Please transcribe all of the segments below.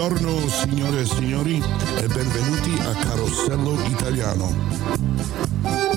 Buongiorno signore e signori e benvenuti a Carosello Italiano.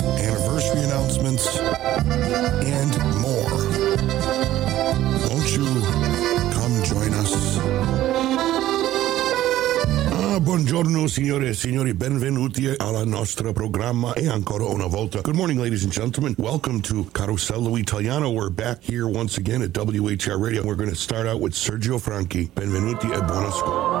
Buongiorno signore e signori, benvenuti alla nostra programma e ancora una volta. Good morning ladies and gentlemen. Welcome to Carosello Italiano. We're back here once again at WHR Radio. We're going to start out with Sergio Franchi. Benvenuti e buon ascolto.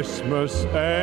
Christmas eh?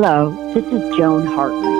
Hello. This is Joan Hartley,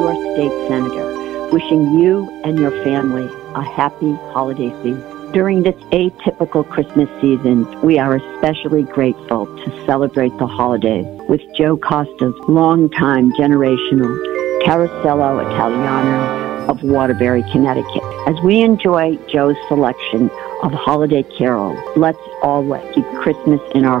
your state senator, wishing you and your family a happy holiday season. During this atypical Christmas season, we are especially grateful to celebrate the holidays with Joe Costa's longtime generational Carosello Italiano of Waterbury, Connecticut. As we enjoy Joe's selection of holiday carols, let's always keep Christmas in our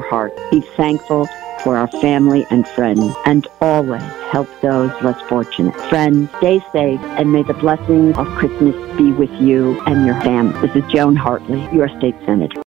hearts. Be thankful for our family and friends, and always help those less fortunate. Friends, stay safe, and may the blessings of Christmas be with you and your family. This is Joan Hartley, your state senator.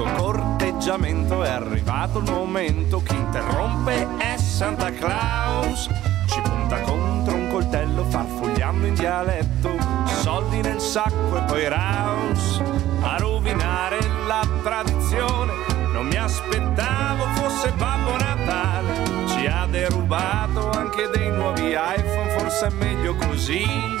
Raus. A rovinare la tradizione, non mi aspettavo fosse Babbo Natale. Ci ha derubato anche dei nuovi iPhone, forse è meglio così.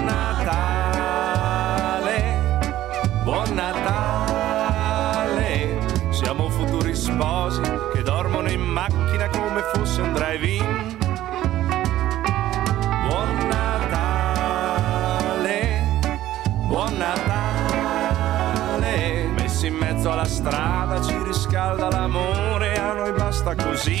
Strada ci riscalda l'amore, a noi basta così.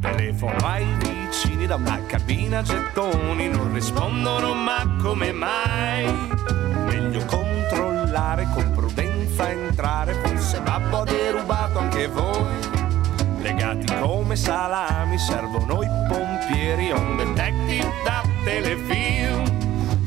Telefono ai vicini da una cabina gettoni, non rispondono ma come mai? Meglio controllare con prudenza entrare, forse babbo ha derubato anche voi. Legati come salami servono i pompieri, un detective da telefilm.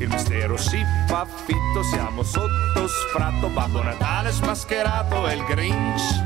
Il mistero. Si fa fitto, siamo sotto sfratto, Babbo Natale smascherato e il Grinch.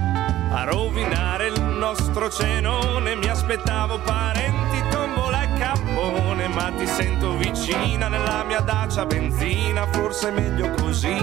A rovinare il nostro cenone. Mi aspettavo parenti, tombola e cappone, ma ti sento vicina nella mia dacia. Benzina, forse è meglio così.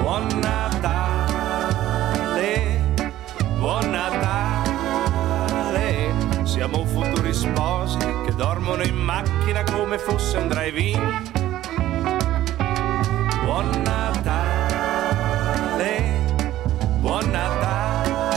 Buon Natale, buon Natale, siamo futuri sposi dormono in macchina come fosse un drive-in. Buon Natale, buon Natale,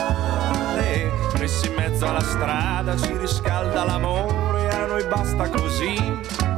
messi in mezzo alla strada ci riscalda l'amore, a noi basta così.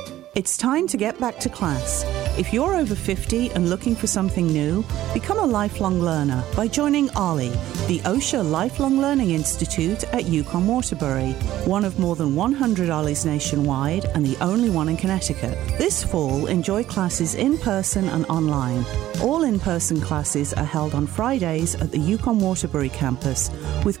It's time to get back to class. If you're over 50 and looking for something new, become a lifelong learner by joining OLLI, the Osher Lifelong Learning Institute at UConn Waterbury, one of more than 100 OLLIs nationwide and the only one in Connecticut. This fall, enjoy classes in person and online. All in person classes are held on Fridays at the UConn Waterbury campus with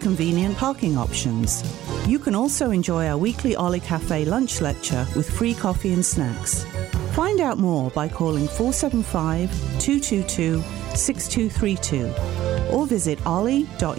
convenient parking options. You can also enjoy our weekly OLLI Cafe lunch lecture with free coffee and snacks. Find out more by calling 475 222 6232 or visit olli.uconn.edu.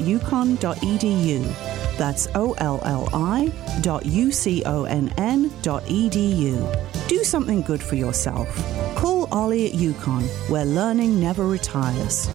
That's O L L I dot U C O N N dot edu. Do something good for yourself. Call OLLI at UConn, where learning never retires.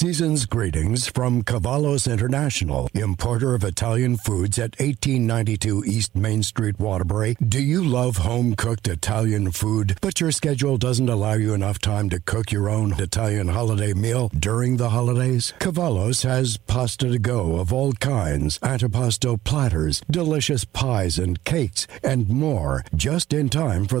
Season's greetings from Cavallos International, importer of Italian foods at 1892 East Main Street, Waterbury. Do you love home cooked Italian food, but your schedule doesn't allow you enough time to cook your own Italian holiday meal during the holidays? Cavallos has pasta to go of all kinds, antipasto platters, delicious pies and cakes, and more, just in time for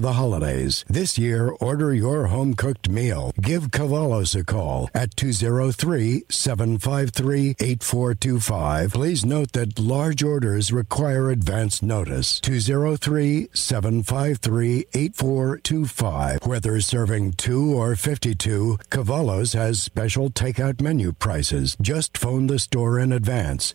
the holidays. This year, order your home cooked meal. Give Cavallos a call at 203 753 8425. Please note that large orders require advance notice. 203 753 8425. Whether serving 2 or 52, Cavallos has special takeout menu prices. Just phone the store in advance.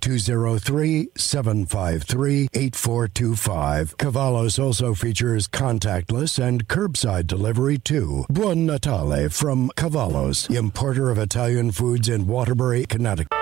203 753 8425. Cavallos also features contactless and curbside delivery too. Buon Natale from Cavallos, importer of Italian foods in Waterbury, Connecticut.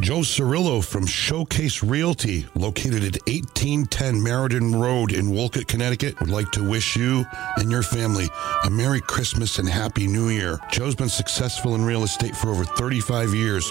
Joe Cirillo from Showcase Realty, located at 1810 Meriden Road in Wolcott, Connecticut, would like to wish you and your family a Merry Christmas and Happy New Year. Joe's been successful in real estate for over 35 years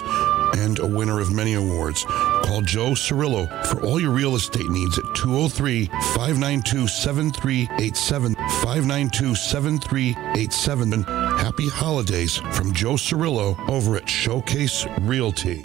and a winner of many awards. Call Joe Cirillo for all your real estate needs at 203 592 7387. 592 7387. And happy holidays from Joe Cirillo over at Showcase Realty.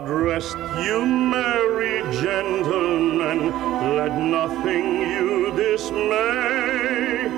God rest you, merry gentlemen, let nothing you dismay.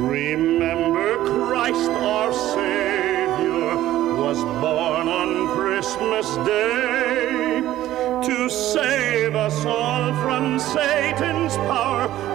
Remember Christ our Savior was born on Christmas Day to save us all from Satan's power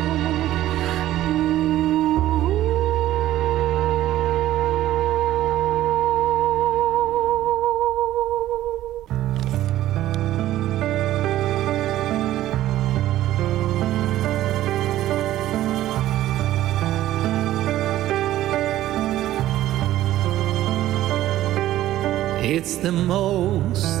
it's the most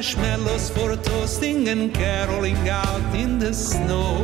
marshmallows for toasting and caroling out in the snow.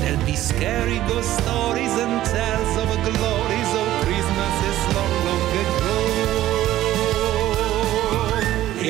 There'll be scary ghost stories and tales of glories oh, of Christmases long, long ago.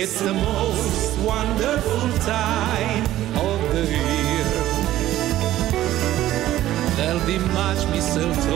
It's the most wonderful time of the year. There'll be much mistletoe.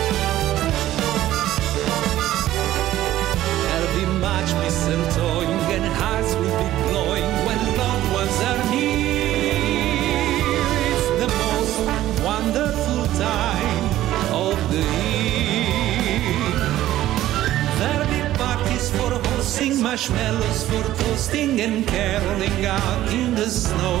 coasting and caroling out in the snow.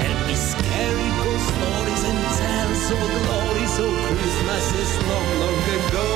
And Miss scary ghost stories and tales of glory, so Christmas is long, long ago.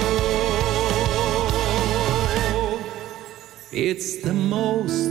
It's the most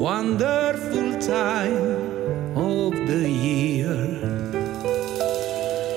wonderful time of the year.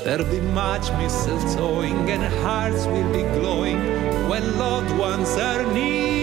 There'll be much mistletoeing and hearts will be glowing when loved ones are near.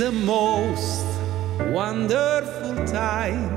the most wonderful time.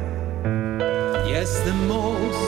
Yes, the most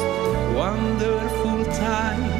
wonderful time.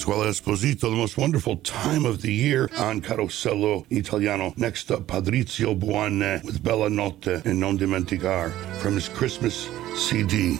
as well as Posito, the most wonderful time of the year on Carosello Italiano. Next up, Patrizio Buanne with Bella Notte and Non Dimenticar from his Christmas CD.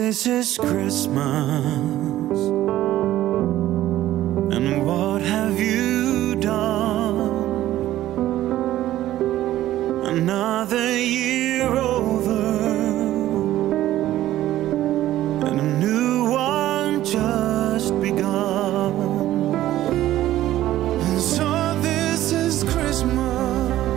This is Christmas.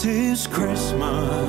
This is Christmas.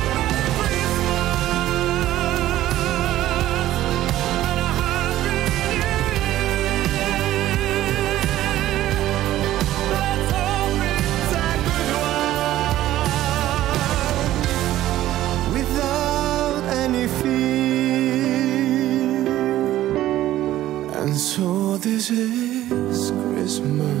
This is Christmas.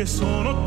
che sono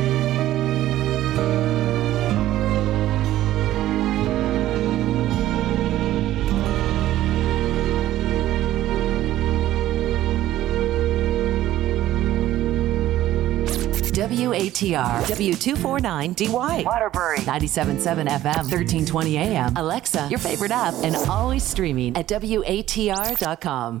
WATR, W249DY, Waterbury, 97.7 FM, 1320 AM. Alexa, your favorite app, and always streaming at WATR.com.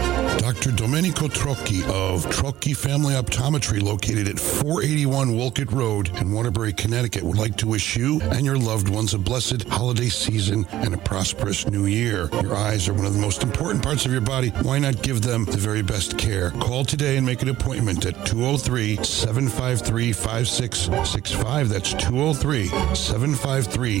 Trocchi of Trocchi Family Optometry, located at 481 Wolcott Road in Waterbury, Connecticut, would like to wish you and your loved ones a blessed holiday season and a prosperous new year. Your eyes are one of the most important parts of your body. Why not give them the very best care? Call today and make an appointment at 203 753 5665. That's 203 753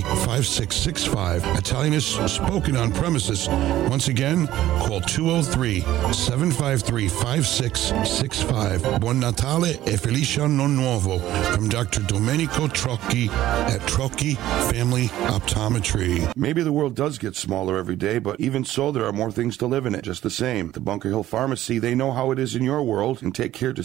5665. Italian is spoken on premises. Once again, call 203 753 5665. Buon Natale e Felice Anno Nuovo from Dr. Domenico Trocchi at Trocchi Family Optometry. Maybe the world does get smaller every day, but even so, there are more things to live in it, just the same. The Bunker Hill Pharmacy, they know how it is in your world and take care to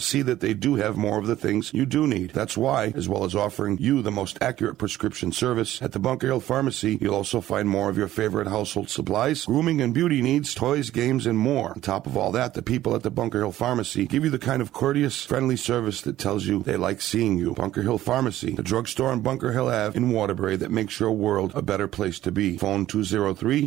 see that they do have more of the things you do need. That's why, as well as offering you the most accurate prescription service, at the Bunker Hill Pharmacy, you'll also find more of your favorite household supplies, grooming and beauty needs, toys, games, and more. On top of all that, the people at the Bunker Hill Pharmacy give you the kind of courteous, friendly service that tells you they like seeing you. Bunker Hill Pharmacy, the drugstore on Bunker Hill Ave in Waterbury that makes your world a better place to be. Phone 203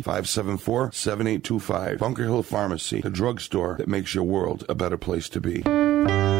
574 7825. Bunker Hill Pharmacy, the drugstore that makes your world a better place to be.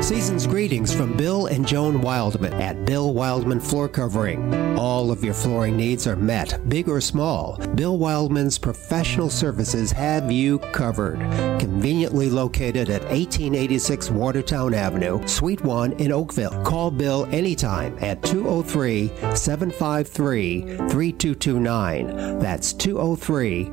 Season's greetings from Bill and Joan Wildman at Bill Wildman Floor Covering. All of your flooring needs are met, big or small. Bill Wildman's professional services have you covered. Conveniently located at 1886 Watertown Avenue, Suite 1 in Oakville. Call Bill anytime at 203 753 3229. That's 203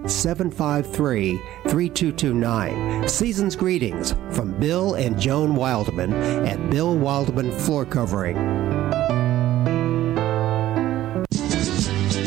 753 3229. Season's greetings from Bill and Joan Wildman at Bill Wildman Floor Covering.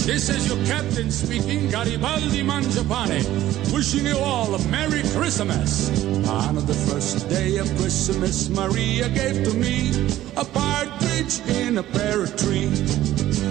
This is your captain speaking, Garibaldi Mangiapane, wishing you all a Merry Christmas. On the first day of Christmas, Maria gave to me a partridge in a pear tree.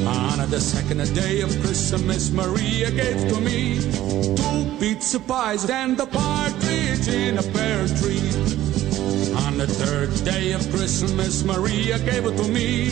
On the second day of Christmas, Maria gave to me two pizza pies and a partridge in a pear tree. On the third day of Christmas, Maria gave it to me.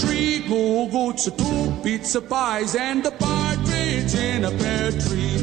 Three goo-goots, two pizza pies, and a partridge in a pear tree.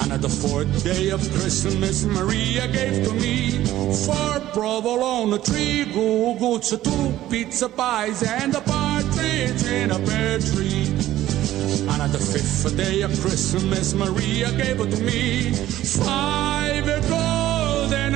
On the fourth day of Christmas, Maria gave to me four provolone, three goo-goots, two pizza pies, and a partridge in a pear tree. On the fifth day of Christmas, Maria gave it to me five golden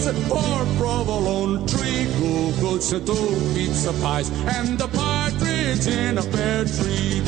figs, four provolone, three goo-goots, two pizza pies, and a partridge in a pear tree.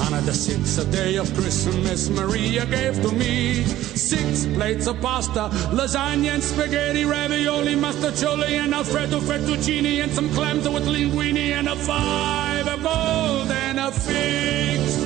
On the sixth day of Christmas, Maria gave to me six plates of pasta, lasagna and spaghetti, ravioli, mostaccioli, and Alfredo fettuccine, and some clams with linguine, and a five of a figs.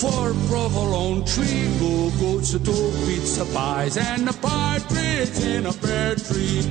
Four provolone, three goo-goots, two pizza pies, and a partridge in a pear tree.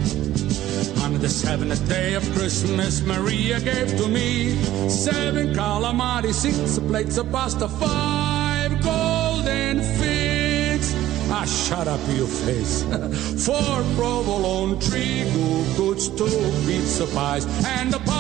On the seventh day of Christmas, Maria gave to me seven calamari, six plates of pasta, five golden figs. Ah, shut up, you face. Four provolone, three goo-goots, two pizza pies, and a partridge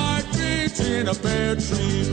in a pear tree.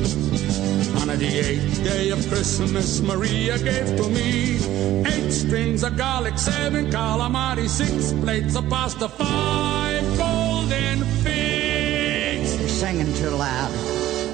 On the eighth day of Christmas, Maria gave to me eight strings of garlic, seven calamari, six plates of pasta, five golden figs. You're singing too loud.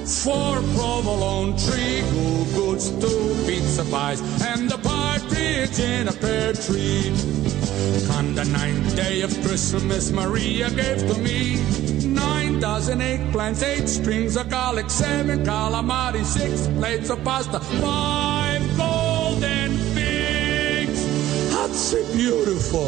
Four provolone, three goo-goots, two pizza pies, and a partridge in a pear tree. On the ninth day of Christmas, Maria gave to me dozen eggplants, eight strings of garlic, seven calamari, six plates of pasta, five golden figs. That's it beautiful.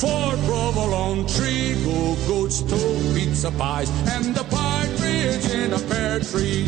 Four provolone, three goo-goots, two pizza pies, and a partridge in a pear tree.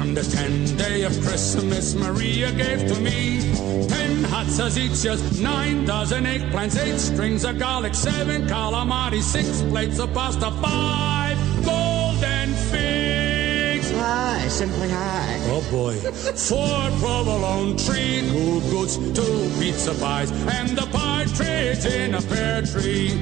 On the tenth day of Christmas, Maria gave to me ten hot salsichas, nine dozen eggplants, eight strings of garlic, seven calamari, six plates of pasta, five golden figs. Hi, simply hi. Oh boy. Four provolone, three goo-goots, two pizza pies, and a partridge in a pear tree.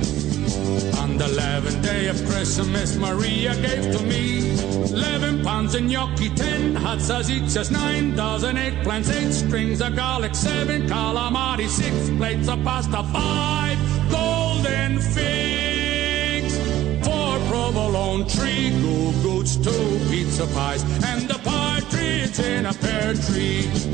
On the eleventh day of Christmas, Maria gave to me eleven pounds of gnocchi, ten hot salsichas, nine dozen eggplants, eight strings of garlic, seven calamari, six plates of pasta, five golden figs, four provolone, three goo goots, two pizza pies, and a partridge in a pear tree.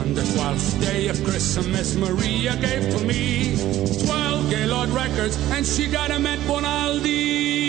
On the twelfth day of Christmas, Maria gave to me twelve Gaylord records, and she got 'em at Bonaldi's.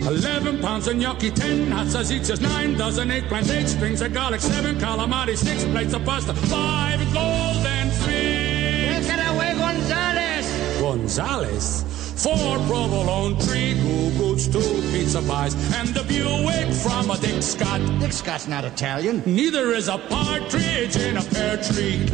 Eleven pounds of gnocchi, ten hot salsichas, nine dozen eggplants, eight strings of garlic, seven calamari, six plates of pasta, five golden figs. Gonzales. Gonzales. Four provolone, three goo goots, two pizza pies, and the Buick from a Dick Scott. Dick Scott's not Italian. Neither is a partridge in a pear tree.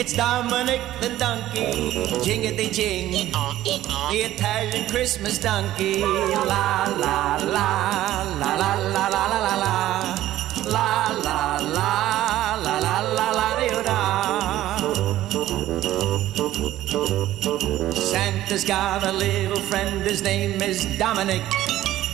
It's Dominic the donkey. Jingity jing. The Italian Christmas donkey. La la la la la la la la la la. La la la la la la la da. Santa's got a little friend, his name is Dominic.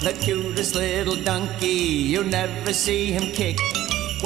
The cutest little donkey, you never see him kick.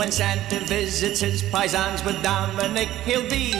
When Santa visits his paisans with Dominic, he'll be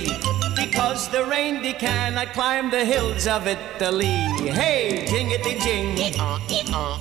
because the reindeer cannot climb the hills of Italy. Hey, jingity jing,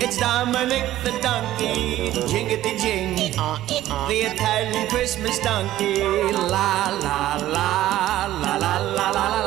it's Dominic the donkey. Jingity jing, the Italian Christmas donkey. La la la la la la la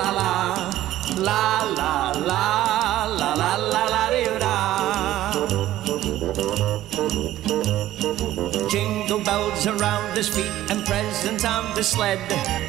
presents on the sled.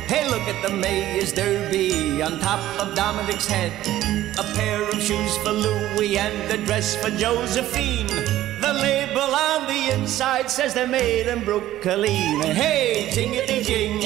Hey, look at the Mayor's Derby on top of Dominic's head. A pair of shoes for Louis and a dress for Josephine. The label on the inside says they're made in Brooklyn. Hey, jingity jing,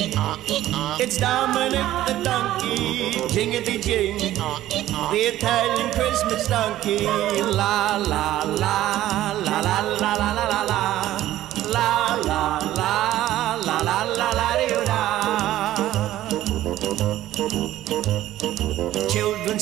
it's Dominic the donkey. Jingity jing, the Italian Christmas donkey. La la la la la la la la. La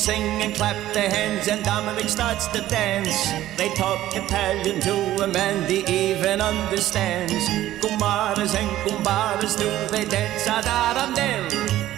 sing and clap their hands, and Dominic starts to dance. They talk Italian to a man he even understands. Kumaras and kumbaras do they dance ad Arundel.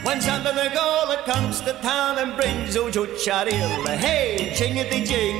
When Santa Nicola comes to town and brings Ujucharil, hey, jingity jing,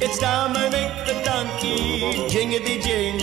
it's Dominic the donkey, jingity jing,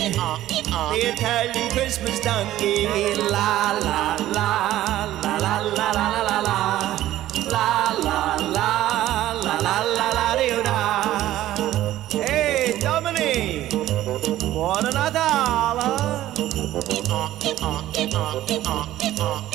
the Italian Christmas donkey, la la la la la la la la. La la la la la la la la Hey Dominique Buon Natale uh, uh, uh, uh, uh,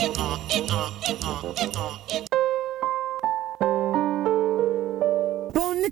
uh, uh, uh, uh.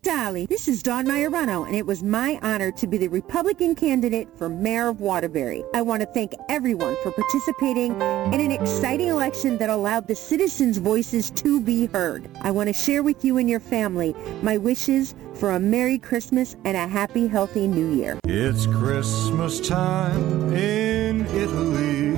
Natale. This is Dawn Maiorano, and it was my honor to be the Republican candidate for mayor of Waterbury. I want to thank everyone for participating in an exciting election that allowed the citizens' voices to be heard. I want to share with you and your family my wishes for a Merry Christmas and a happy, healthy New Year. It's Christmas time in Italy.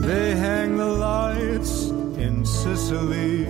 They hang the lights in Sicily.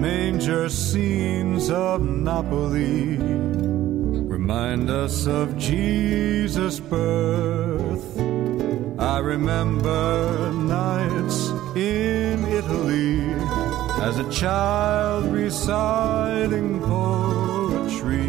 Manger scenes of Napoli remind us of Jesus' birth. I remember nights in Italy as a child reciting poetry,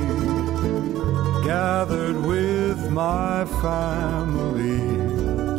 gathered with my family,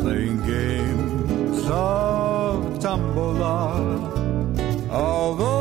playing games of tombola. Although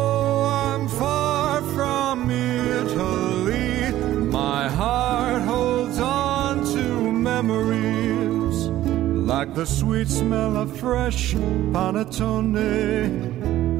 like the sweet smell of fresh panettone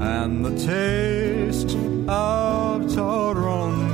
and the taste of torrone.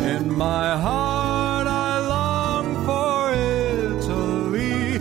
In my heart, I long for Italy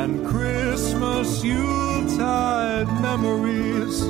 and Christmas Yuletide memories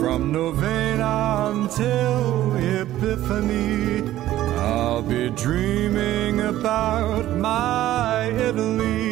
from Novena until Epiphany. I'll be dreaming about my Italy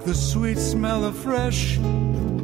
like the sweet smell of fresh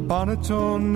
panettone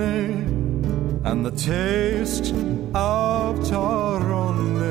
and the taste of torrone.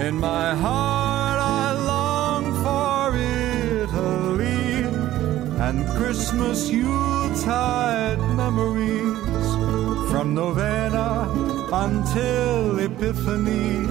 In my heart, I long for Italy and Christmas Yuletide memories from Novena until Epiphany.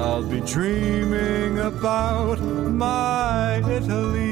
I'll be dreaming about my Italy.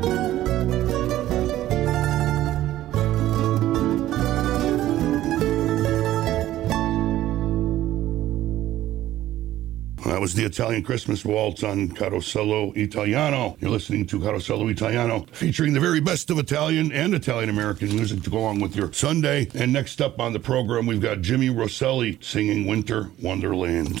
was the Italian Christmas Waltz on Carosello Italiano. You're listening to Carosello Italiano, featuring the very best of Italian and Italian American music to go along with your Sunday. And next up on the program, we've got Jimmy Roselli singing Winter Wonderland.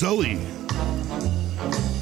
Roselli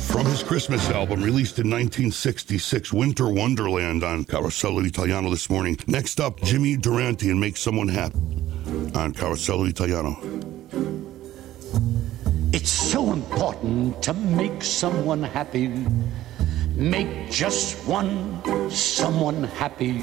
from his Christmas album released in 1966, Winter Wonderland on Carosello Italiano this morning. Next up, Jimmy Durante and Make Someone Happy on Carosello Italiano. It's so important to make someone happy. Make just one someone happy.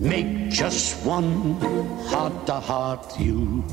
Make just one heart to heart you.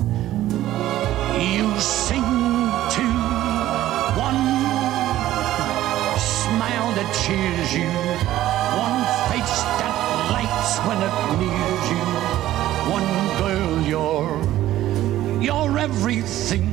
You sing cheers you, one face that lights when it nears you, one girl you're, you're everything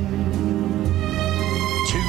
to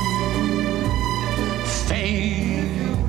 fame.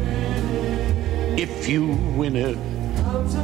If you win it,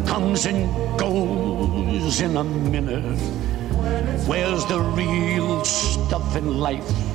comes and goes in a minute. Where's the real stuff in life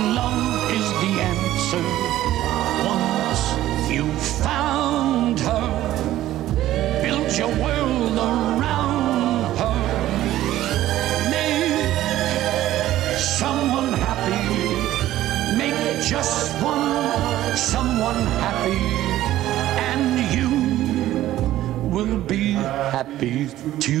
happy too.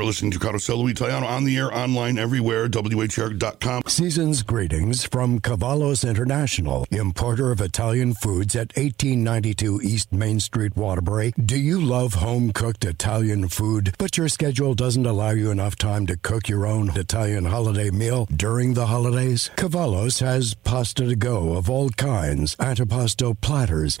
Listening to Carosello Italiano on the air, online, everywhere, WATR.com. Season's greetings from Cavallos International, importer of Italian foods at 1892 East Main Street, Waterbury. Do you love home cooked Italian food, but your schedule doesn't allow you enough time to cook your own Italian holiday meal during the holidays? Cavallos has pasta to go of all kinds, antipasto platters,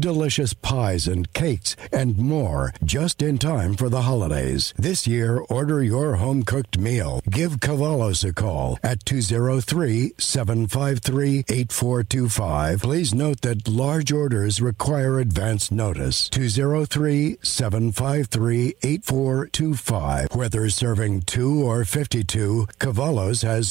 delicious pies and cakes, and more, just in time for the holidays. This year, order your home cooked meal. Give Cavallos a call at 203 753 8425. Please note that large orders require advance notice. 203 753 8425. Whether serving 2 or 52, Cavallos has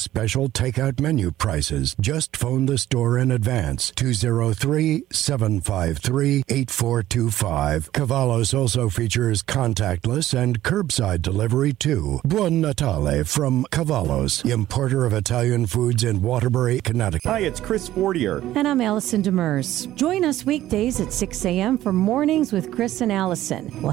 special takeout menu prices. Just phone the store in advance. 203 753 8425. Cavallos also features contactless and curbside delivery too. Buon Natale from Cavallos, importer of Italian foods in Waterbury, Connecticut. Hi, it's Chris Fortier. And I'm Allison Demers. Join us weekdays at 6 a.m. for Mornings with Chris and Allison. We'll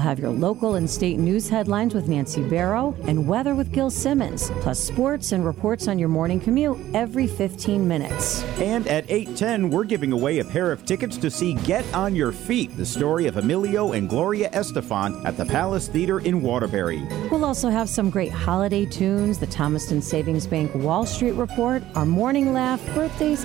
have your local and state news headlines with Nancy Barrow and weather with Gil Simmons, plus sports and reports on your morning commute every 15 minutes. And at 8:10, we're giving away a pair of tickets to see Get on Your Feet, the story of Emilio and Gloria Estefan at the Palace Theater in Waterbury. We'll also have some great holiday tunes, the Thomaston Savings Bank Wall Street Report, our morning laugh, birthdays,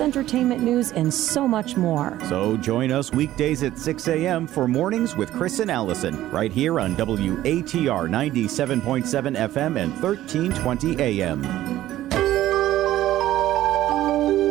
entertainment news, and so much more. So join us weekdays at 6 a.m. for Mornings with Chris and Allison, right here on WATR 97.7 FM and 1320 AM.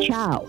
Ciao.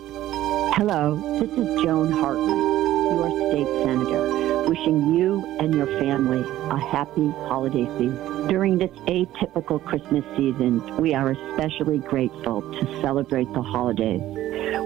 Hello, this is Joan Hartley, your state senator, wishing you and your family a happy holiday season. During this atypical Christmas season, we are especially grateful to celebrate the holidays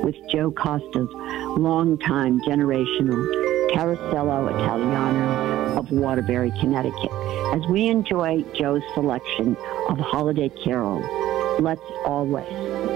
with Joe Costa's longtime generational Carosello Italiano of Waterbury, Connecticut. As we enjoy Joe's selection of holiday carols, let's always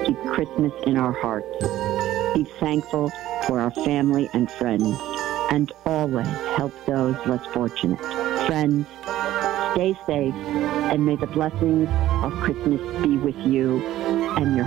keep Christmas in our hearts. Be thankful for our family and friends, and always help those less fortunate. Friends, stay safe, and may the blessings of Christmas be with you and your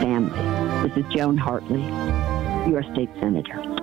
family. This is Joan Hartley, your state senator.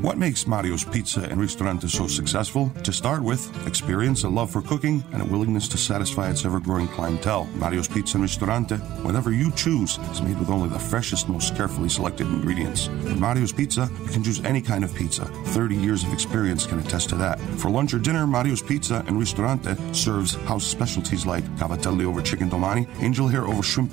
What makes Mario's Pizza and Ristorante so successful? To start with, experience, a love for cooking, and a willingness to satisfy its ever growing clientele. Mario's Pizza and Ristorante, whatever you choose, is made with only the freshest, most carefully selected ingredients. At Mario's Pizza, you can choose any kind of pizza. 30 years of experience can attest to that. For lunch or dinner, Mario's Pizza and Ristorante serves house specialties like cavatelli over chicken domani, angel hair over shrimp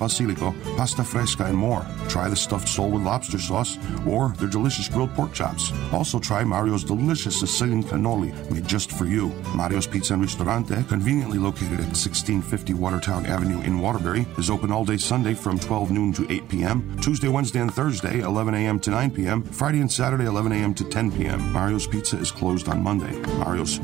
basilico, pasta fresca, and more. Try the stuffed sole with lobster sauce or their delicious grilled pork chops. Also try Mario's delicious Sicilian cannoli made just for you. Mario's Pizza and Ristorante, conveniently located at 1650 Watertown Avenue in Waterbury, is open all day Sunday from 12 noon to 8 p.m., Tuesday, Wednesday, and Thursday, 11 a.m. to 9 p.m., Friday and Saturday, 11 a.m. to 10 p.m. Mario's Pizza is closed on Monday. Mario's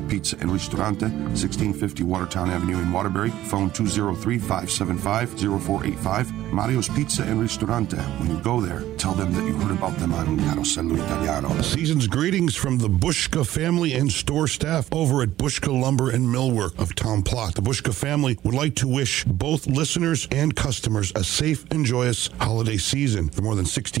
Pizza and Ristorante, 1650 Watertown Avenue in Waterbury, phone 203 575 0485. Mario's Pizza and Ristorante. When you go there, tell them that you heard about them on Carosello Italiano. Season's greetings from the Bushka family and store staff over at Bushka Lumber and Millwork of Town Plot. The Bushka family would like to wish both listeners and customers a safe and joyous holiday season. For more than 60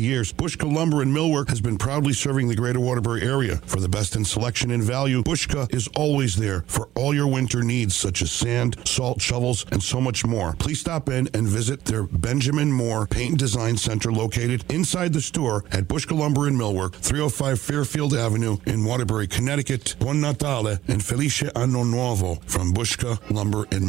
years, Bushka Lumber and Millwork has been proudly serving the greater Waterbury area. For the best in selection and value, Bushka is always there for all your winter needs, such as sand, salt, shovels, and so much more. Please stop in and visit their Benjamin Moore Paint Design Center located inside the store at Bushka Lumber and Millwork, 305 Fairfield Avenue in Waterbury, Connecticut. Buon Natale and Felice Anno Nuovo from Bushka Lumber and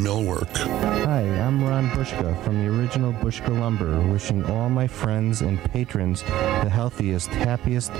Millwork. Hi, I'm Ron Bushka from the original Bushka Lumber, wishing all my friends and patrons the healthiest, happiest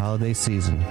holiday season.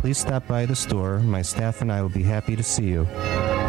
Please stop by the store. My staff and I will be happy to see you.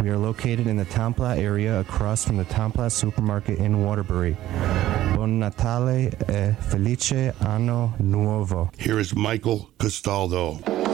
We are located in the Town Plot area across from the Town Plot supermarket in Waterbury. Buon Natale eh, e felice anno nuovo. Here is Michael Castaldo. Il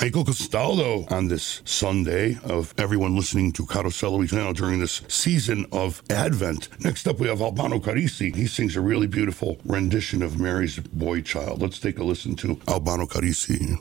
Michael Castaldo on this Sunday of everyone listening to Carosello Italiano during this season of Advent. Next up, we have Albano Carrisi. He sings a really beautiful rendition of Mary's Boy Child. Let's take a listen to Albano Carrisi.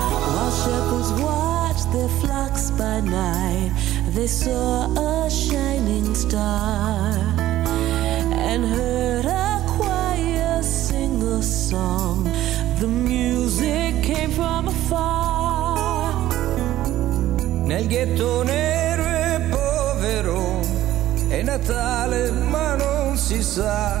sa,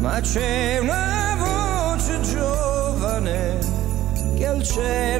ma c'è una voce giovane che al cielo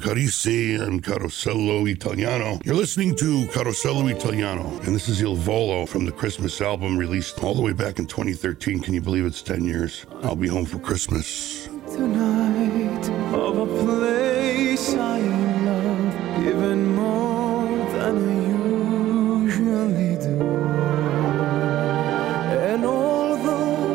Caro Carrisi and Carosello Italiano. You're listening to Carosello Italiano, and this is Il Volo from the Christmas album released all the way back in 2013. Can you believe it's 10 years? I'll be home for Christmas.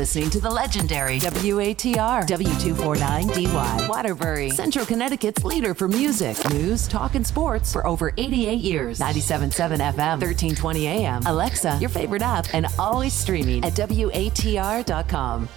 Listening to the legendary WATR W249DY Waterbury, Central Connecticut's leader for music, news, talk, and sports for over 88 years. 97.7 FM, 1320 AM. Alexa, your favorite app, and always streaming at WATR.com.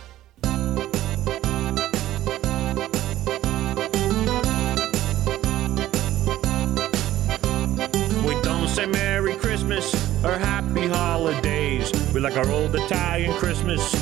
We don't say Merry Christmas or Happy Holidays. We like our old Italian Christmas,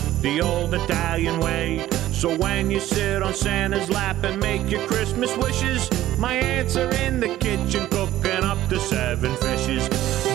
Italian way. So when you sit on Santa's lap and make your Christmas wishes, my aunts are in the kitchen cooking up the seven fishes.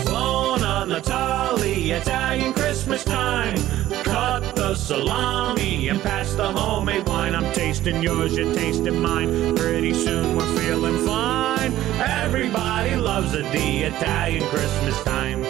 Buona Natale, Italian Christmas time. Cut the salami and pass the homemade wine. I'm tasting yours, you're tasting mine. Pretty soon we're feeling fine. Everybody loves it, the Italian Christmas time.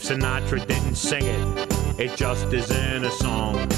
If Sinatra didn't sing it, it just isn't a song.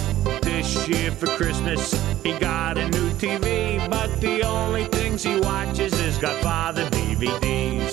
This year for Christmas, he got a new TV, but the only things he watches is Godfather DVDs.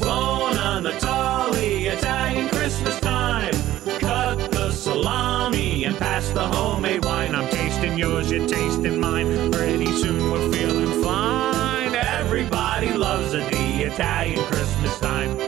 Buona Natale, Italian Christmas time. Cut the salami and pass the homemade wine. I'm tasting yours, you're tasting mine. Pretty soon we're feeling fine. Everybody loves it, the Italian Christmas time.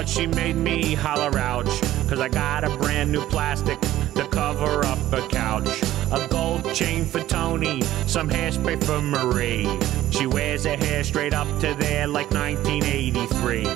She made me holler ouch. Cause I got a brand new plastic to cover up a couch. A gold chain for Tony, some hairspray for Marie. She wears her hair straight up to there like 1983.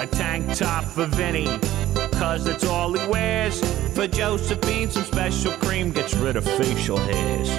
A tank top for Vinny, cause that's all he wears. For Josephine, some special cream gets rid of facial hairs.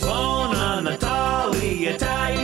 Buona Natale, Italian Christmas time. Cut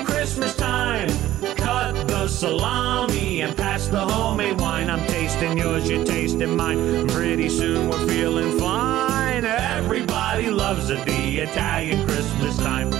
salami and pass the homemade wine. I'm tasting yours, you're tasting mine. Pretty soon we're feeling fine. Everybody loves it, the Italian Christmas time.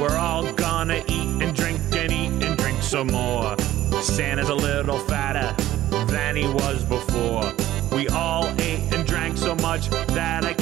We're all gonna eat and drink and eat and drink some more. Santa's a little fatter than he was before. We all ate and drank so much that I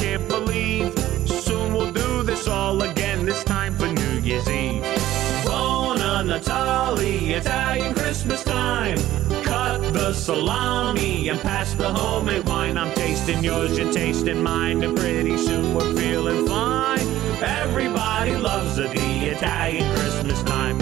Year's Eve. Buona Natale, Italian Christmas time. Cut the salami and pass the homemade wine. I'm tasting yours, you're tasting mine, and pretty soon we're feeling fine. Everybody loves it, the Italian Christmas time.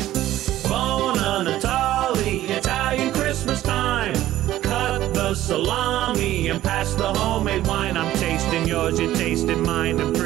Buona Natale, Italian Christmas time. Cut the salami and pass the homemade wine. I'm tasting yours, you're tasting mine, and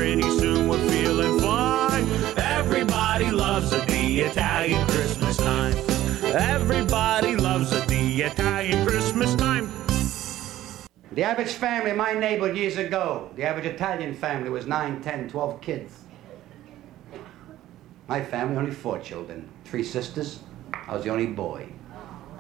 Italian Christmas time. Everybody loves it, the Italian Christmas time. The average family my neighborhood years ago, the average Italian family was 9, 10, 12 kids. My family, only four children. Three sisters. I was the only boy.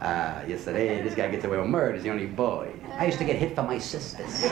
Uh, hey, this guy gets away with murder. He's the only boy. I used to get hit for my sisters.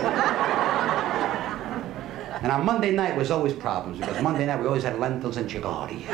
and on Monday night was always problems because Monday night we always had lentils and chicory.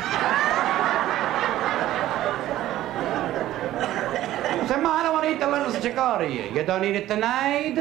I said, Ma, I don't eat the lentils and chicory. You don't eat it tonight,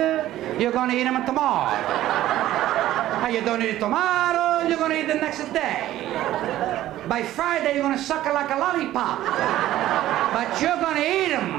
you're to eat them tomorrow. And you don't eat it tomorrow, you're to eat the next day. By Friday, you're to suck it like a lollipop. But you're to eat them.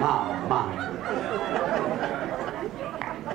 Mom.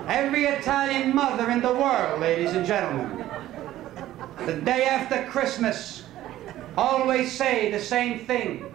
Every Italian mother in the world, ladies and gentlemen, the day after Christmas, always say the same thing.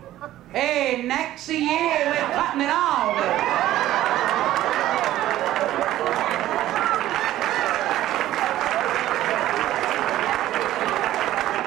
Hey, next year we're cutting it out.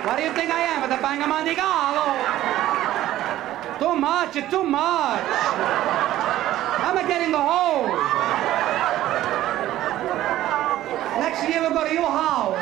What do you think I am, at the Bangamandigalo? Too much, too much. I'm getting the hole. Next year we'll go to your house.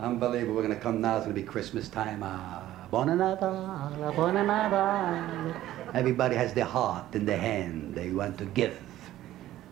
Unbelievable. We're to come now. It's to be Christmas time. Uh, Buona Natale, Buona Natale. Everybody has their heart in their hand. They want to give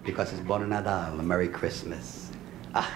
because it's Buona Natale, Merry Christmas. Ah,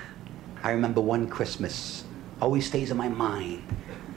I remember one Christmas. Always stays in my mind.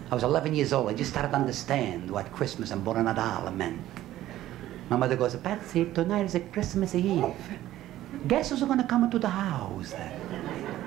I was 11 years old. I just started to understand what Christmas and Buon Natale meant. My mother goes, Patsy, tonight is a Christmas Eve. Guess who's going to come into the house?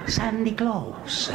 Sandy Claus.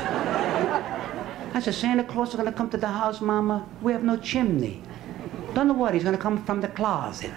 I said, Santa Claus is going to come to the house, Mama. We have no chimney. Don't what, he's going to come from the closet.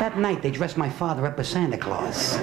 that night, they dressed my father up as Santa Claus.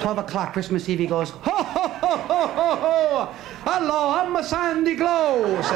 12 o'clock Christmas Eve, he goes, ho, ho, ho, ho, ho, ho. Hello, I'm a Sandy Claus.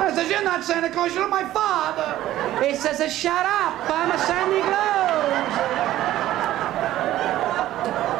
I says, you're not Santa Claus, you're my father. He says, shut up, I'm a Sandy Claus.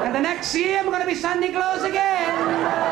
And the next year, I'm going to be Sandy Claus again.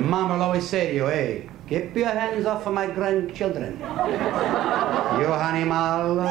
Mom will always say to you, hey, keep your hands off of my grandchildren. You animal.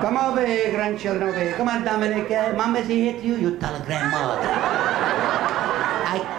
Come over here, grandchildren, over here. Come on, Dominic. Uh, Mama, she hit you, you tell her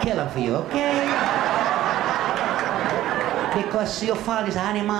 grandmother. I kill her for you, okay? Because your father's an animal.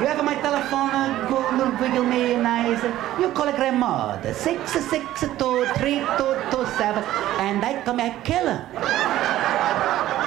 You have my telephone, uh, go little video me nice. You call a grandmother, six six two three two two seven, and I come and kill her.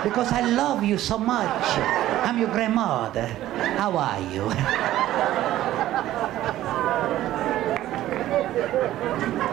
Because I love you so much. I'm your grandmother. How are you?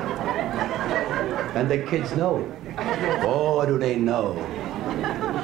and the kids know. Oh, do they know?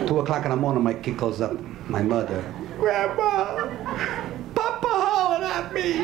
Two o'clock in the morning, my kid calls up my mother. Grandma, Papa hollered at me.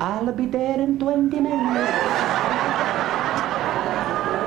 I'll be there in 20 minutes.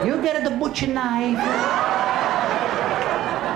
You get the butcher knife.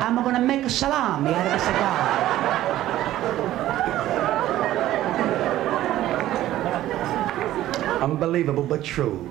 I'm gonna make a salami out of a cigar. Unbelievable but true.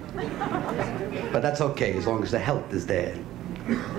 But that's okay as long as the health is there.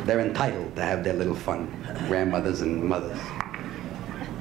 They're entitled to have their little fun, grandmothers and mothers.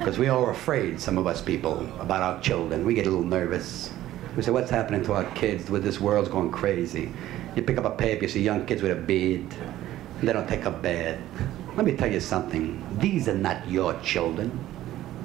Because we are afraid, some of us people, about our children. We get a little nervous. We say, what's happening to our kids? With this world's going crazy. You pick up a paper, you see young kids with a beard. And they don't take a bath. Let me tell you something. These are not your children.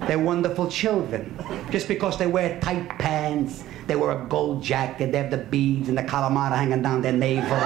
They're wonderful children. Just because they wear tight pants, they wear a gold jacket, they have the beads and the calamata hanging down their navel.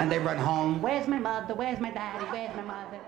and they run home. Where's my mother? Where's my daddy? Where's my mother?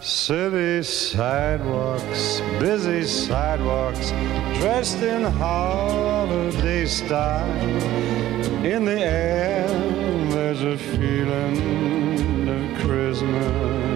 City sidewalks, busy sidewalks, dressed in holiday style. In the air, there's a feeling of Christmas.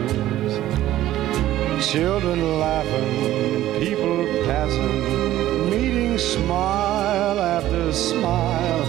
Children laughing, people passing, meeting smile after smile,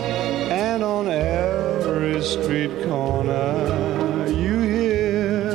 and on every street corner you hear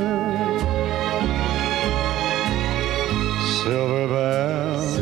silver bells,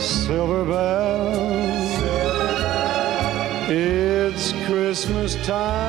silver bells. It's Christmas time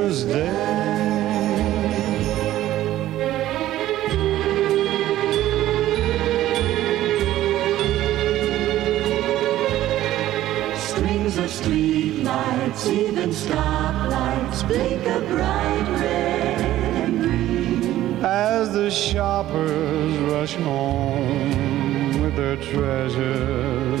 treasures.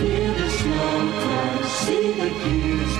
Hear the snow crash, see the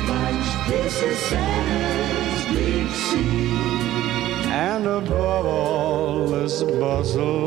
march. This is Santa's big scene. And above all this bustle,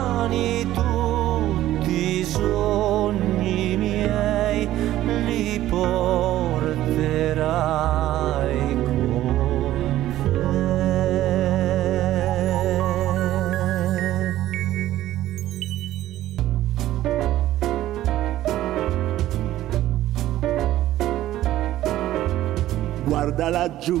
Guarda laggiù,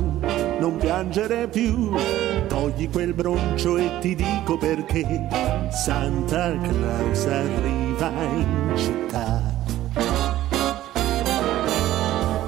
non piangere più, togli quel broncio e ti dico perché Santa Claus arriva in città.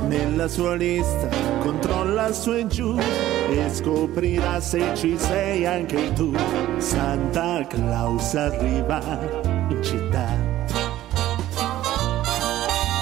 Nella sua lista controlla su e giù e scoprirà se ci sei anche tu. Santa Claus arriva in città.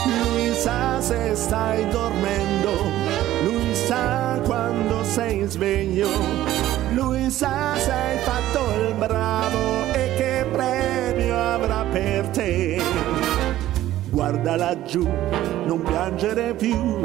Lui sa se stai dormendo, sei sveglio, lui sa se hai fatto il bravo e che premio avrà per te. Guarda laggiù, non piangere più,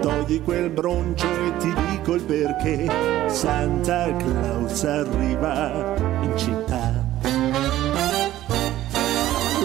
togli quel broncio e ti dico il perché. Santa Claus arriva in città.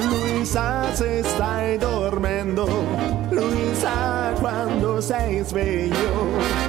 Lui sa se stai dormendo, lui sa quando sei sveglio,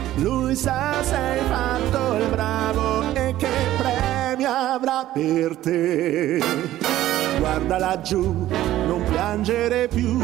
sa se fatto il bravo e che premio avrà per te. Guarda laggiù, non piangere più,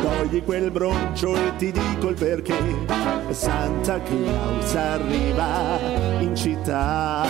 togli quel broncio e ti dico il perché. Santa Claus arriva in città.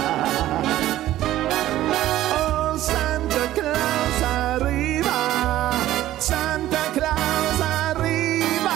Oh, Santa Claus arriva, Santa Claus arriva,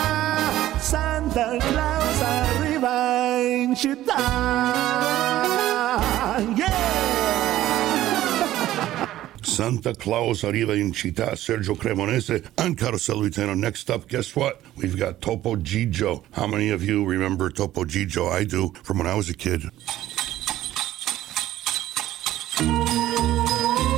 Santa Claus in città. Santa Claus arriva in città, Sergio Cremonese, and Carosello Italiano. Next up, guess what? We've got Topo Gigio. How many of you remember Topo Gigio? I do, from when I was a kid.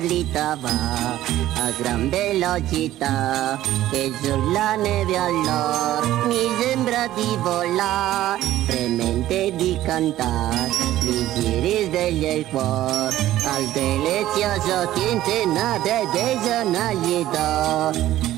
Slita va, a gran velocità e sulla neve allora mi sembra di volare fremente di cantare mi risveglia il cuore al delizioso tintinate dei sonagli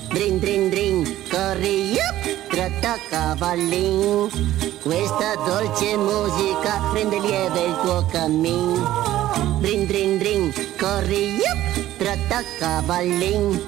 Drin drin drin, corri yup, tratta cavallin Questa dolce musica rende lieve il tuo cammin. Drin drin drin, corri yup, tratta cavallin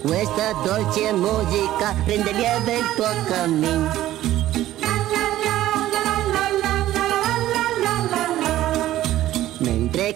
Questa dolce musica rende lieve il tuo cammin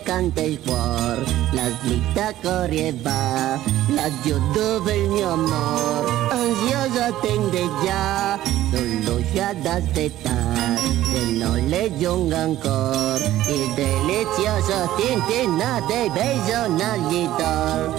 canteis por Las lita corrieva, las jodove mio amor. Ansiosa tende ya, dolosa da spetar Se no le giunga ancor Il delizioso tintina dei besonalità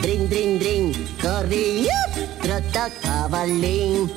Drin drin drin, corri, yup, trotta cavallin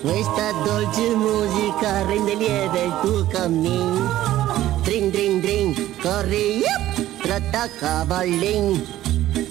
Questa dolce musica rende lieve il tuo cammin Drin drin drin, corri yup, tratta cavallin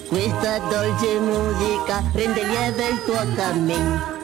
Questa dolce musica rende lieve il tuo cammin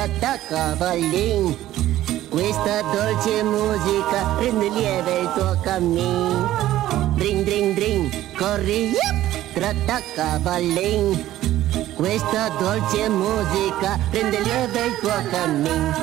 yup, tratta cavallin Questa dolce musica rende lieve il tuo cammin. Drin drin drin, corri yup, tratta cavallin Questa dolce musica rende lieve il tuo cammin.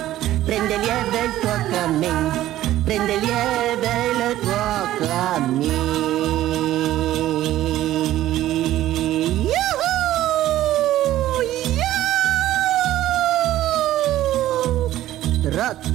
Rende lieve il tuo cammin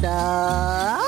Rotta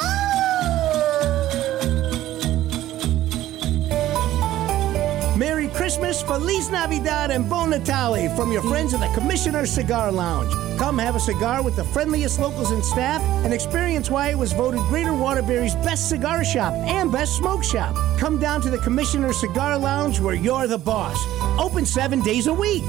Merry Christmas, Feliz Navidad, and Bon Natale from your friends at the Commissioner Cigar Lounge. Come have a cigar with the friendliest locals and staff and experience why it was voted Greater Waterbury's best cigar shop and best smoke shop. Come down to the Commissioner Cigar Lounge where you're the boss. Open seven days a week.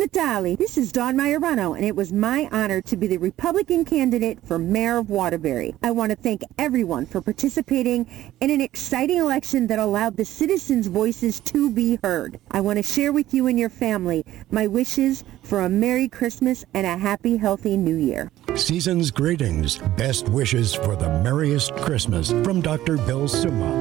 Natale. This is Dawn Maiorano, and it was my honor to be the Republican candidate for mayor of Waterbury. I want to thank everyone for participating in an exciting election that allowed the citizens' voices to be heard. I want to share with you and your family my wishes for a Merry Christmas and a happy, healthy New Year. Season's greetings. Best wishes for the merriest Christmas from Dr. Bill Suma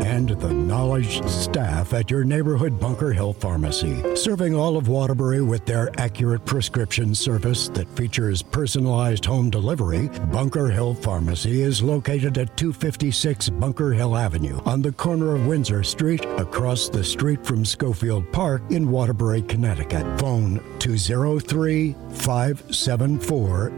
and the knowledge staff at your neighborhood Bunker Hill Pharmacy. Serving all of Waterbury with their accurate prescription service that features personalized home delivery, Bunker Hill Pharmacy is located at 256 Bunker Hill Avenue on the corner of Windsor Street across the street from Schofield Park in Waterbury, Connecticut. Phone 203 574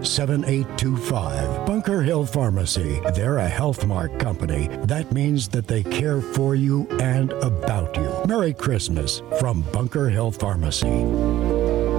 7825. Bunker Hill Pharmacy. They're a Health Mart company. That means that they care for you and about you. Merry Christmas from Bunker Hill Pharmacy.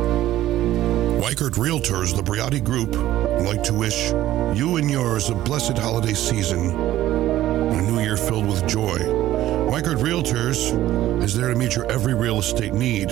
Weichert Realtors, the Briati Group, like to wish you and yours a blessed holiday season and a new year filled with joy. Weichert Realtors is there to meet your every real estate need.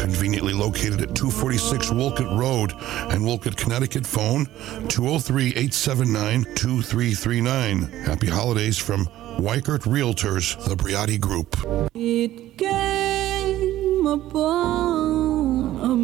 Conveniently located at 246 Wolcott Road and Wolcott, Connecticut. Phone 203 879 2339. Happy holidays from Weichert Realtors, the Briati Group. It came upon a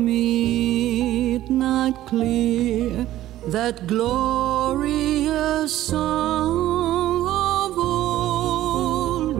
midnight clear, that glorious song of old,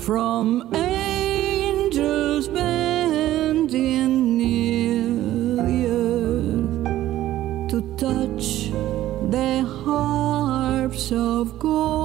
from angels bending near the earth to touch their harps of gold.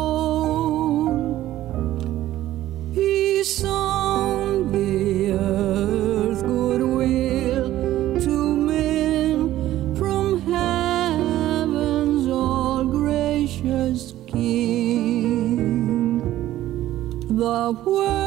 The world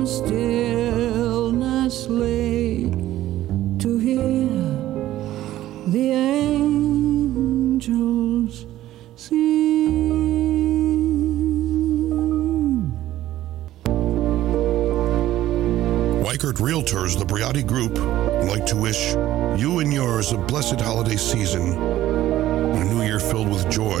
holiday season a new year filled with joy.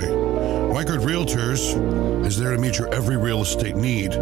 Weichert Realtors is there to meet your every real estate need.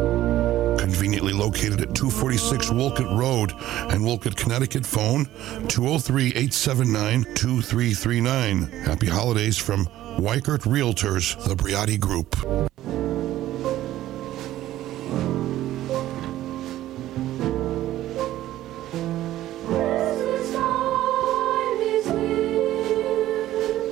Conveniently located at 246 Wolcott Road and Wolcott, Connecticut. Phone 203 879 2339. Happy holidays from Weichert Realtors, the Briati Group.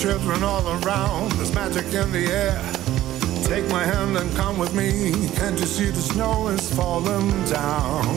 Children all around. There's magic in the air. Take my hand and come with me. Can't you see the snow is falling down?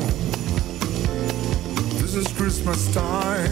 This is Christmas time.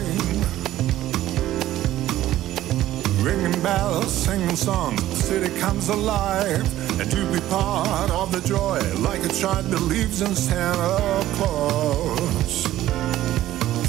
Ringing bells, singing songs, the city comes alive. And you be part of the joy, like a child believes in Santa Claus.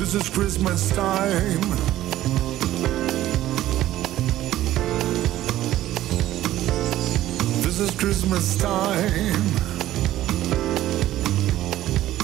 This is Christmas time. Is Christmas time.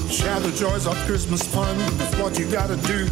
Share the joys of Christmas fun. That's what you gotta do.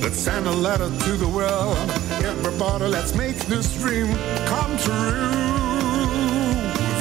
Let's send a letter to the world. Everybody, let's make this dream come true.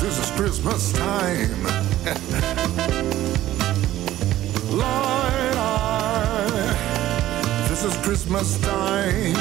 This is Christmas time. Light eye. This is Christmas time.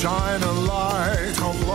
Shine a light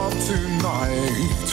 of tonight.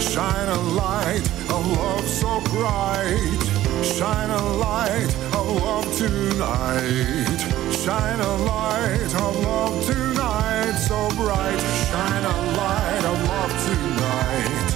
Shine a light of love so bright. Shine a light of love tonight. Shine a light of love tonight so bright. Shine a light of love tonight.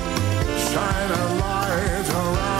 Shine a light around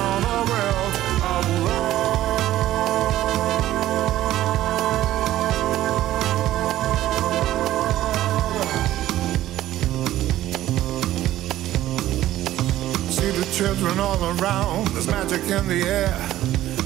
children all around, there's magic in the air.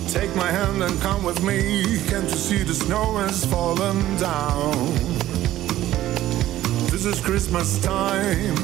Take my hand and come with me. Can't you see the snow is falling down? This is Christmas time.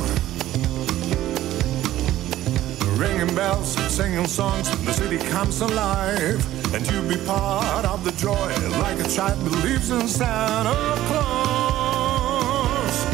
Ringing bells, singing songs, the city comes alive. And you be part of the joy, like a child believes in Santa Claus.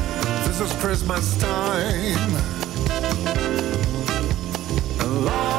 This is Christmas time. Light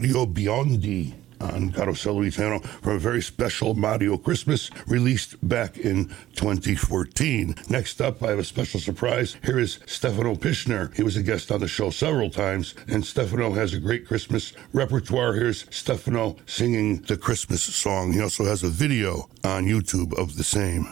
Mario Biondi on Carosello Italiano from a very special Mario Christmas released back in 2014. Next up, I have a special surprise. Here is Stefano Pichner. He was a guest on the show several times, and Stefano has a great Christmas repertoire. Here's Stefano singing the Christmas song. He also has a video on YouTube of the same.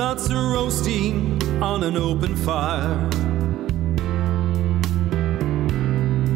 Chestnuts are roasting on an open fire.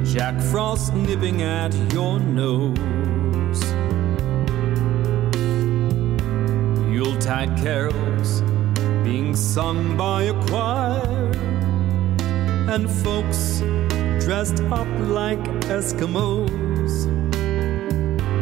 Jack Frost nipping at your nose. Yuletide carols being sung by a choir. And folks dressed up like Eskimos.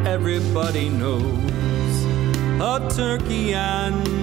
Everybody knows a turkey and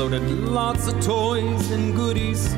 Loaded lots of toys and goodies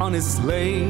on his sleigh.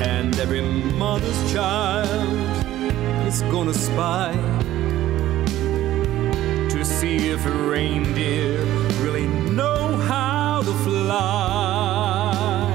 And every mother's child is gonna spy to see if a reindeer really know how to fly.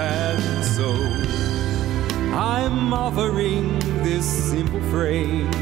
And so I'm offering this simple phrase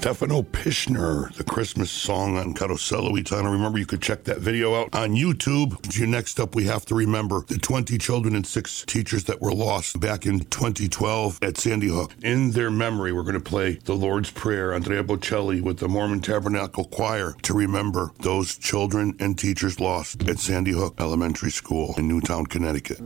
Stefano Pishner, the Christmas song on Carosello Italiano. Remember, you could check that video out on YouTube. You next up, we have to remember the 20 children and six teachers that were lost back in 2012 at Sandy Hook. In their memory, we're going to play the Lord's Prayer, Andrea Bocelli with the Mormon Tabernacle Choir to remember those children and teachers lost at Sandy Hook Elementary School in Newtown, Connecticut.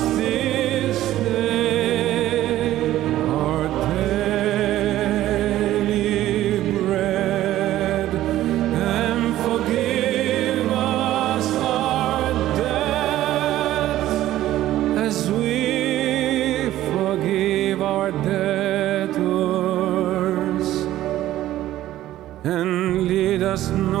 Not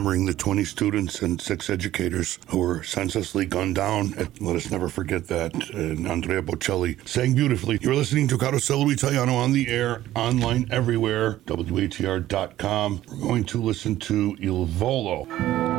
remembering the 20 students and six educators who were senselessly gunned down. Let us never forget that. And Andrea Bocelli sang beautifully. You're listening to Carosello Italiano on the air, online everywhere, WATR.com. We're going to listen to Il Volo.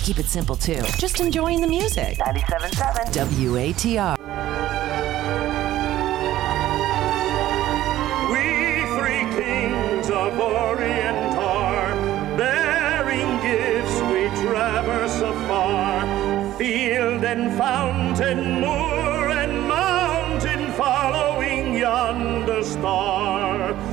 to keep it simple, too. Just enjoying the music. 97.7 WATR.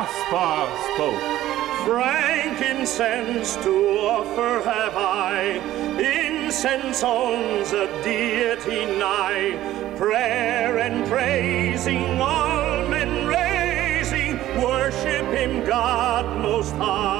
Caspar spoke. Frankincense to offer have I, incense owns a deity nigh, prayer and praising, all men raising, worship him God most high.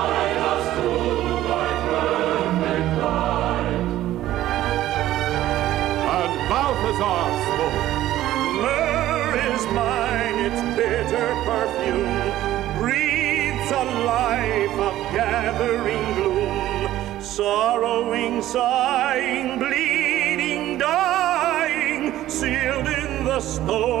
gathering gloom, sorrowing, sighing, bleeding, dying, sealed in the stone.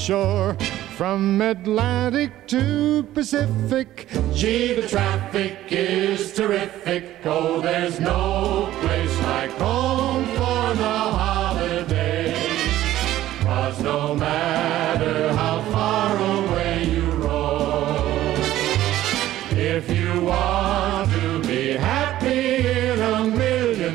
shore, from Atlantic to Pacific.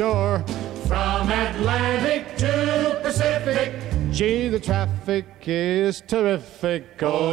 shore. From Atlantic to Pacific. Gee, the traffic is terrific. Oh.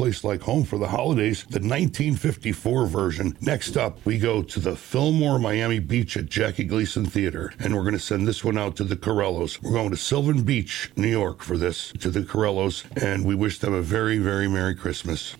place like home for the holidays, the 1954 version. Next up, we go to the Fillmore Miami Beach at Jackie Gleason Theater, and we're going to send this one out to the Corellos. We're going to Sylvan Beach, New York for this, to the Corellos, and we wish them a very, very Merry Christmas.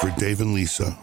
For Dave and Lisa,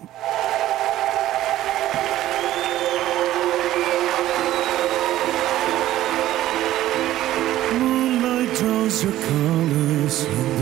your colors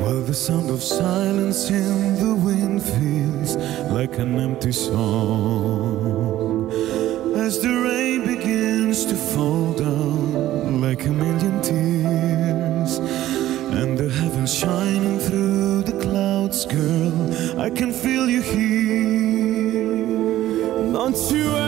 while the sound of silence in the wind feels like an empty song. As the rain begins to fall down like a million tears And the heavens shining through the clouds, girl I can feel you here. Don't you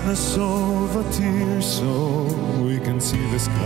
sadness of a tear so we can see the skies.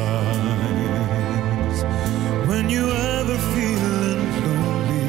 When you ever feeling lonely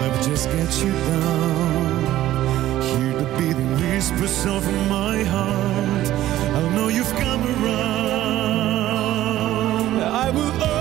life just gets you down, hear the beating whispers of my heart. I'll know you've come around. I will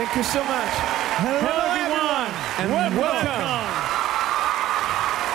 Thank you so much. Hello, everyone, and welcome.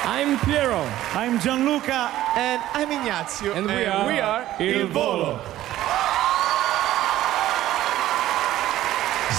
I'm Piero. I'm Gianluca. And I'm Ignazio. And we are, we are Il Volo.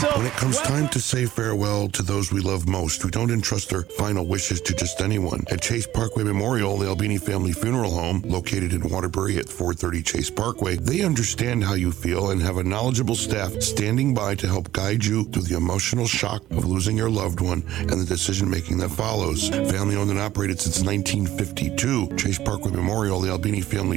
So, When it comes time to say farewell to those we love most, we don't entrust our final wishes to just anyone. At Chase Parkway Memorial, the Albini Family Funeral Home, located in Waterbury at 430 Chase Parkway, they understand how you feel and have a knowledgeable staff standing by to help guide you through the emotional shock of losing your loved one and the decision making that follows. Family owned and operated since 1952, Chase Parkway Memorial, the Albini Family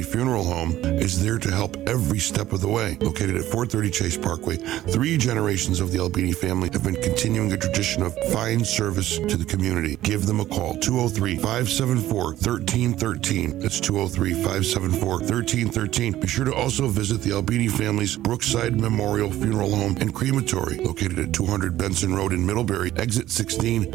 Funeral Home, is there to help every step of the way. Located at 430 Chase Parkway, three generations of the Albini family have been continuing a tradition of fine service to the community. Give them a call 203 574 1313. That's 203 574 1313. Be sure to also visit the Albini family's Brookside Memorial Funeral Home and Crematory, located at 200 Benson Road in Middlebury, exit 16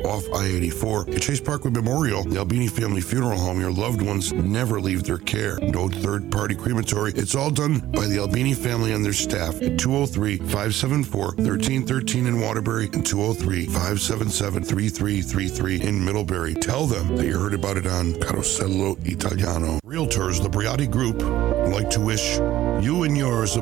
off I 84. At Chase Parkway Memorial, the Albini Family Funeral Home, your loved ones never leave their care. No third party crematory. It's all done by the Albini family and their staff at 203 574 1313 in Waterbury and 203 577 3333 in Middlebury. Tell them that you heard about it on Carosello Italiano. Realtors, the Briati Group, would like to wish you and yours a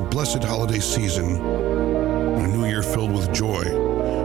blessed holiday season and a new year filled with joy.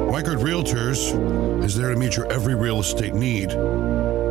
Weichert Realtors is there to meet your every real estate need.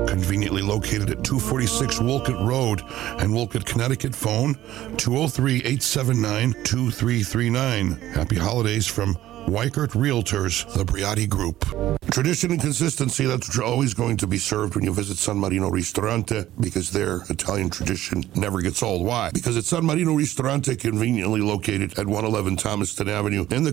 Conveniently located at 246 Wolcott Road and Wolcott, Connecticut. Phone 203 879 2339. Happy holidays from Weichert Realtors, the Briati Group. Tradition and consistency, that's what you're always going to be served when you visit San Marino Ristorante because their Italian tradition never gets old. Why? Because it's San Marino Ristorante, conveniently located at 111 Thomaston Avenue in the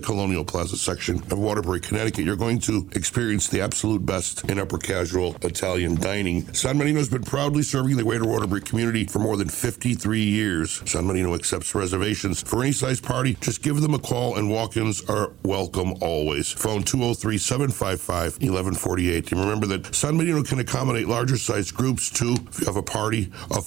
Colonial Plaza section of Waterbury, Connecticut. You're going to experience the absolute best in upper casual Italian dining. San Marino's been proudly serving the greater Waterbury community for more than 53 years. San Marino accepts reservations for any size party. Just give them a call and walk-ins are welcome always. Phone 203-755-1148. And remember that San Marino can accommodate larger size groups too. If you have a party of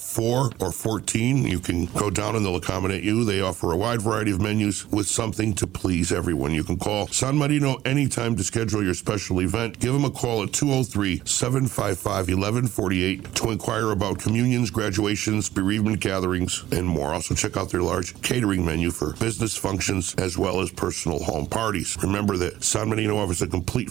four or 14, you can go down and they'll accommodate you. They offer a wide variety of menus with something to please everyone. You can call San Marino anytime to schedule your special event. Give them a call at 203-755-1148 to inquire about communions, graduations, bereavement gatherings, and more. Also check out their large catering menu for business functions as well as personal home parties. Remember that San Marino offers a complete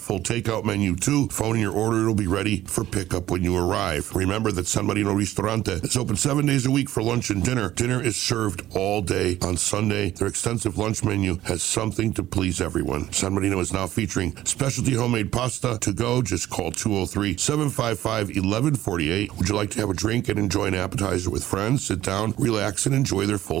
full takeout menu too. Phone in your order, it'll be ready for pickup when you arrive. Remember that San Marino Ristorante is open seven days a week for lunch and dinner. Dinner is served all day on Sunday. Their extensive lunch menu has something to please everyone. San Marino is now featuring specialty homemade pasta to go. Just call 203 755 1148. Would you like to have a drink and enjoy an appetizer with friends? Sit down, relax, and enjoy their full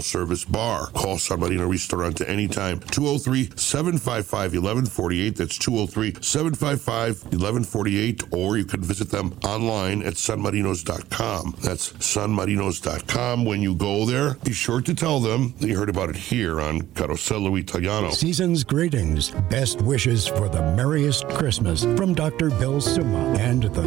service bar. Call San Marino Ristorante anytime. 203 755 1148. That's 203 755 1148. Or you can visit them online at sanmarinos.com. That's sanmarinos.com. When you go there, be sure to tell them that you heard about it here on Carosello Italiano. Season's greetings, best wishes for the merriest Christmas from Dr. Bill Suma and the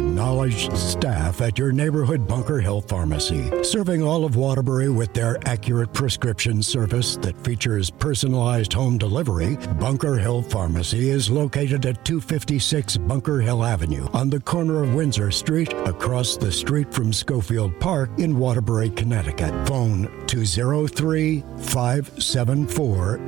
knowledge staff at your neighborhood Bunker Hill Pharmacy, serving all of Waterbury with their accurate prescription service that features personalized home delivery. Bunker Hill Pharmacy is located at 256 Bunker Hill Avenue on the corner of Windsor Street, across the street from Schofield Park in Waterbury, Connecticut. Phone 203 574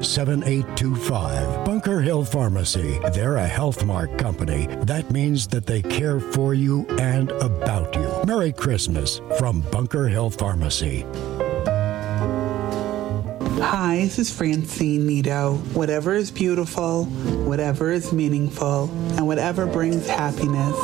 7825. Bunker Hill Pharmacy. They're a Health Mart company. That means that they care for you and about you. Merry Christmas from Bunker Hill Pharmacy. Hi, this is Francine Nito. Whatever is beautiful, whatever is meaningful, and whatever brings happiness,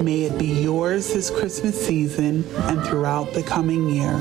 may it be yours this Christmas season and throughout the coming year.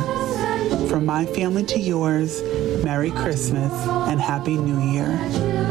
From my family to yours, Merry Christmas and Happy New Year.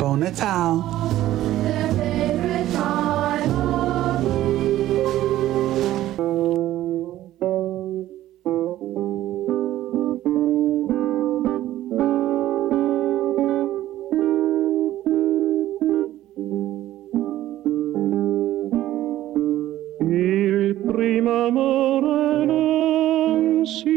Bon Natal.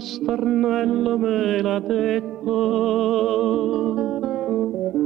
Antico stornello me l'ha detto.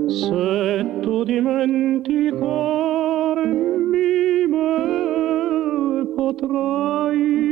Se tu dimenticarmi me potrai.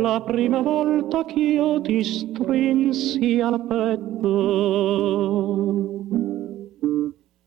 La prima volta che io ti strinsi al petto.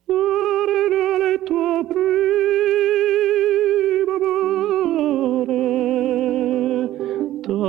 Era il tuo primo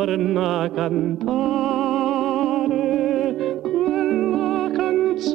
torna a cantare quella canzone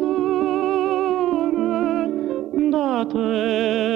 da te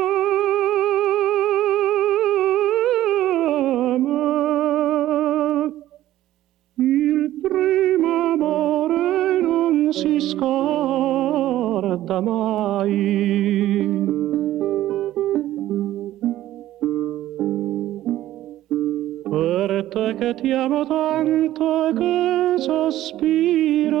ti amo tanto che sospiro.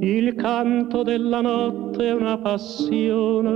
Il canto della notte è una passione.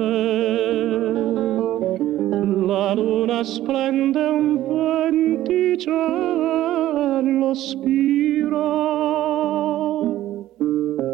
La luna splende un venticello spiro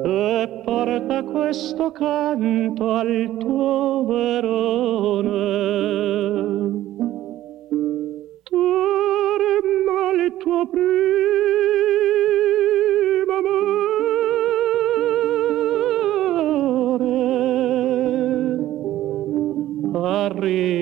e porta questo canto al tuo verone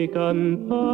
cantare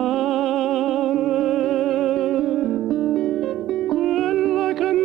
quella canzone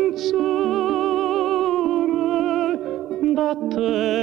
da te.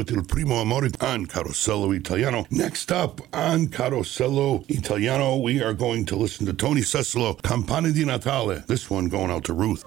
with Il Primo Amore on Carosello Italiano. Next up on Carosello Italiano, we are going to listen to Tony Cesolo, Campane di Natale. This one going out to Ruth.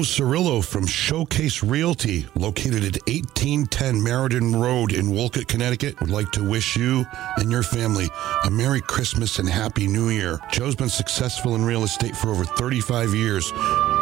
Joe Cirillo from Showcase Realty, located at 1810 Meriden Road in Wolcott, Connecticut, would like to wish you and your family a Merry Christmas and Happy New Year. Joe's been successful in real estate for over 35 years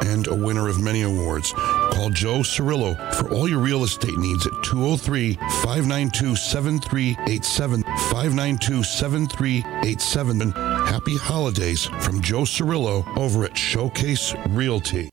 and a winner of many awards. Call Joe Cirillo for all your real estate needs at 203 592 7387. 592 7387. And happy holidays from Joe Cirillo over at Showcase Realty.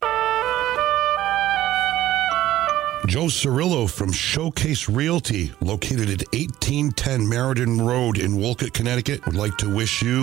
Joe Cirillo from Showcase Realty, located at 1810 Meriden Road in Wolcott, Connecticut, would like to wish you